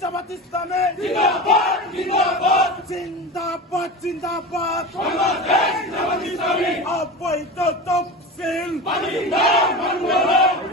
জামাত ইসলামে। জিন্দাবাদ জিন্দাবাদ। অবৈধ তফসিল।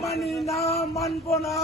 মানি না মানব না।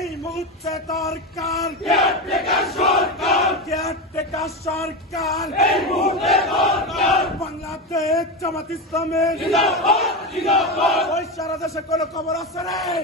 এই মুহূর্তে দরকার। কেয়ারটেকার সরকার। বাংলাদেশ জামাত ইসলামের ওই সারা দেশে কোন খবর আছে রে? ওই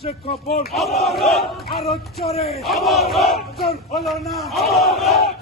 সে খবর আরও চরে। তোর হলো না।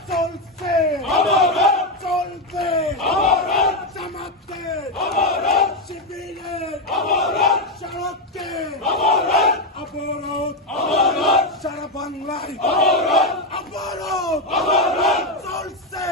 চলছে। চলবে জামাতে শিবিরে সড়কে অবরোধ। বাংলায়। চলছে।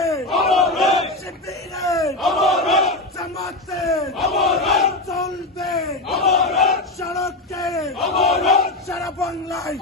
সারা বাংলায়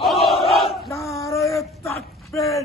নারায় থাকবেন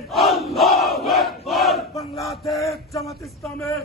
বাংলাদেশ জামাত ইসলামের